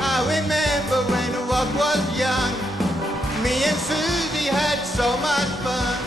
I remember when the Rock was young. Me and Susie had so much fun,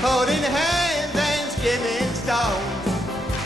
holding hands and skimming stones.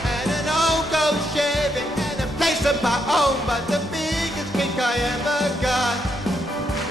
And an old gold Chevy and a place of my own. But the biggest kick I ever got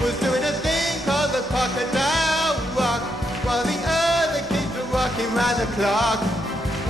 was doing a thing called the crocodile rock, while the other kids were rocking round the clock.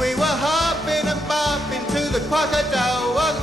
We were hopping and bopping to the crocodile walk.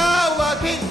All walking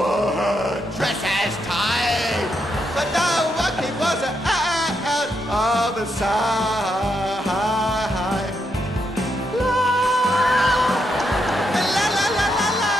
Susie wore her dress as tight, but the walking was a out of the sight. La la la la la.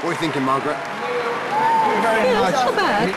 What are you thinking, Margaret? Yeah, it's not bad.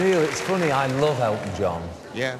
Neil, it's funny, I love Elton John. Yeah.